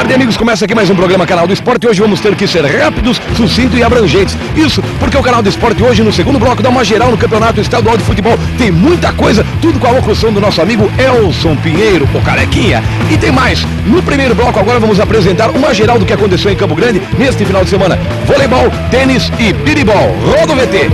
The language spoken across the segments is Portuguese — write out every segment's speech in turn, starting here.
tarde, amigos. Começa aqui mais um programa Canal do Esporte. Hoje vamos ter que ser rápidos, sucintos e abrangentes. Isso porque o Canal do Esporte hoje, no segundo bloco, dá uma geral no Campeonato Estadual de Futebol. Tem muita coisa, tudo com a locução do nosso amigo Elson Pinheiro, o Carequinha. E tem mais. No primeiro bloco, agora vamos apresentar uma geral do que aconteceu em Campo Grande neste final de semana. Voleibol, tênis e biribol. Roda o VT.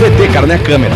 VT, cara, não é câmera.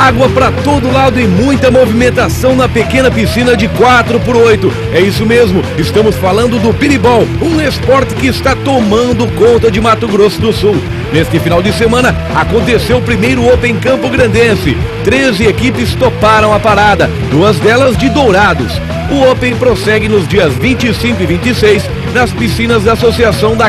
Água para todo lado e muita movimentação na pequena piscina de 4 por 8 É isso mesmo, estamos falando do piribol, um esporte que está tomando conta de Mato Grosso do Sul. Neste final de semana aconteceu o primeiro Open Campo Grandense. 13 equipes toparam a parada, duas delas de Dourados. O Open prossegue nos dias 25 e 26 nas piscinas da Associação da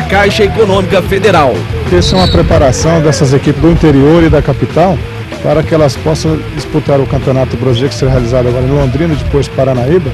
Caixa Econômica Federal. Essa é uma preparação dessas equipes do interior e da capital para que elas possam disputar o Campeonato Brogê que será realizado agora em Londrina, depois Paranaíba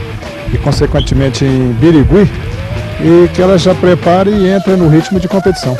e consequentemente em Birigui, e que elas já preparem e entrem no ritmo de competição.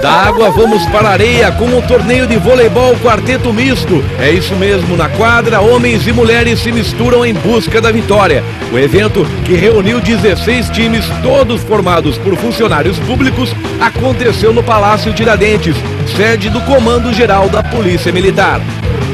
Da água vamos para a areia com o torneio de voleibol quarteto misto. É isso mesmo, na quadra, homens e mulheres se misturam em busca da vitória. O evento, que reuniu 16 times, todos formados por funcionários públicos, aconteceu no Palácio Tiradentes, sede do Comando Geral da Polícia Militar.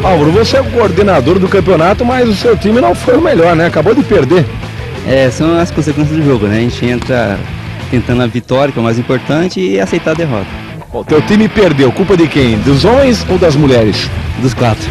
Paulo, você é o coordenador do campeonato, mas o seu time não foi o melhor, né? Acabou de perder. É, são as consequências do jogo, né? A gente entra tentando a vitória, que é o mais importante, e aceitar a derrota. O teu time perdeu. Culpa de quem? Dos homens ou das mulheres? Dos quatro.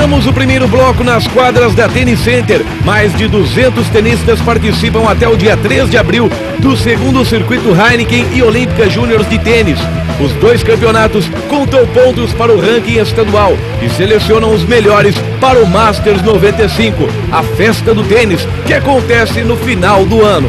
Terminamos o primeiro bloco nas quadras da Tennis Center. Mais de 200 tenistas participam até o dia 3 de abril do segundo circuito Heineken e Olímpica Júnior de tênis. Os dois campeonatos contam pontos para o ranking estadual e selecionam os melhores para o Masters 95, a festa do tênis que acontece no final do ano.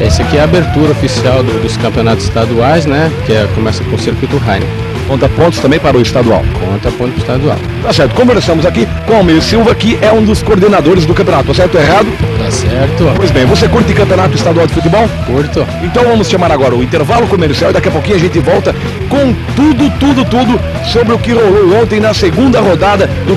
Esse aqui é a abertura oficial do, dos campeonatos estaduais, né? Que é, começa com o circuito Heineken. Conta pontos também para o estadual. Conta ponto pro estadual. Tá certo, conversamos aqui com o Almir Silva, que é um dos coordenadores do campeonato. Tá certo ou errado? Tá certo. Pois bem, você curte campeonato estadual de futebol? Curto. Então vamos chamar agora o intervalo comercial e daqui a pouquinho a gente volta com tudo, tudo, tudo sobre o que rolou ontem na segunda rodada do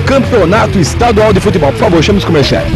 campeonato estadual de futebol. Por favor, chame os comerciais.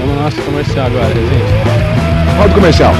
Vamos no nosso comercial agora, gente. Roda o comercial.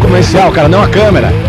Comercial, cara, não a câmera.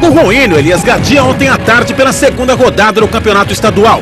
Jogo ruim no Elias Gadia ontem à tarde pela segunda rodada do Campeonato Estadual.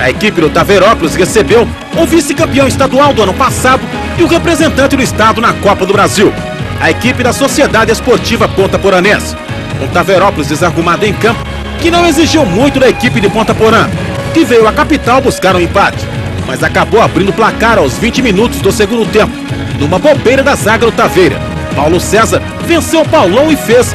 A equipe do Taverópolis recebeu o vice-campeão estadual do ano passado e o representante do estado na Copa do Brasil, a equipe da Sociedade Esportiva Ponta Poranense. Um Taverópolis desarrumado em campo que não exigiu muito da equipe de Ponta Porã, que veio à capital buscar um empate, mas acabou abrindo o placar aos 20 minutos do segundo tempo, numa bobeira da zaga do Taveira. Paulo César venceu Paulão e fez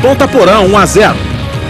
Ponta Porã 1 a 0.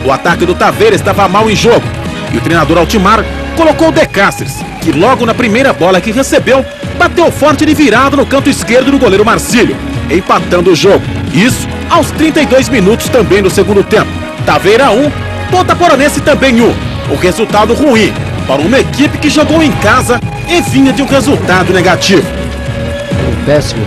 O ataque do Taveira estava mal em jogo e o treinador Altimar colocou o De Castres, que logo na primeira bola que recebeu, bateu forte de virada no canto esquerdo do goleiro Marcílio, empatando o jogo. Isso aos 32 minutos também do segundo tempo. Taveira 1, Ponta Poranense também 1. O resultado ruim para uma equipe que jogou em casa e vinha de um resultado negativo. um péssimo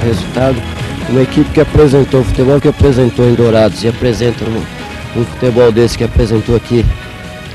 resultado. Uma equipe que apresentou o futebol que apresentou em Dourados e apresenta um, um futebol desse que apresentou aqui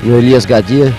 no Elias Gadia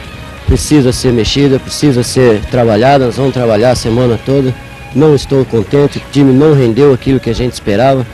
precisa ser mexida, precisa ser trabalhada. Nós vamos trabalhar a semana toda. Não estou contente, o time não rendeu aquilo que a gente esperava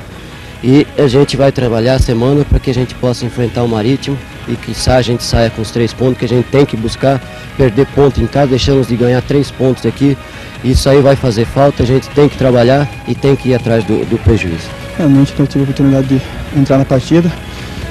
e a gente vai trabalhar a semana para que a gente possa enfrentar o Marítimo e que a gente saia com os três pontos que a gente tem que buscar, perder ponto em casa, deixamos de ganhar três pontos aqui. Isso aí vai fazer falta, a gente tem que trabalhar e tem que ir atrás do, do prejuízo. Realmente eu tive a oportunidade de entrar na partida,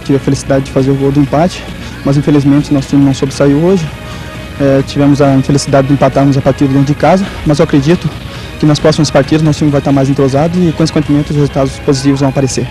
tive a felicidade de fazer o gol do empate, mas infelizmente nosso time não sobressaiu hoje. É, tivemos a infelicidade de empatarmos a partida dentro de casa, mas eu acredito que nas próximas partidas nosso time vai estar mais entrosado e consequentemente os resultados positivos vão aparecer.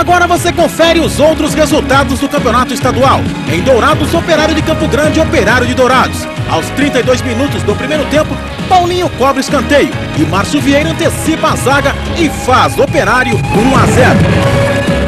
Agora você confere os outros resultados do Campeonato Estadual. Em Dourados, Operário de Campo Grande Operário de Dourados. Aos 32 minutos do primeiro tempo, Paulinho cobra escanteio e Márcio Vieira antecipa a zaga e faz Operário 1 a 0.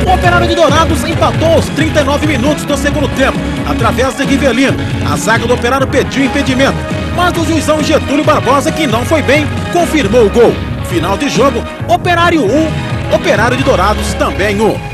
O Operário de Dourados empatou aos 39 minutos do segundo tempo, através de Rivelino. A zaga do Operário pediu impedimento, mas o juizão Getúlio Barbosa, que não foi bem, confirmou o gol. Final de jogo, Operário 1, Operário de Dourados também 1.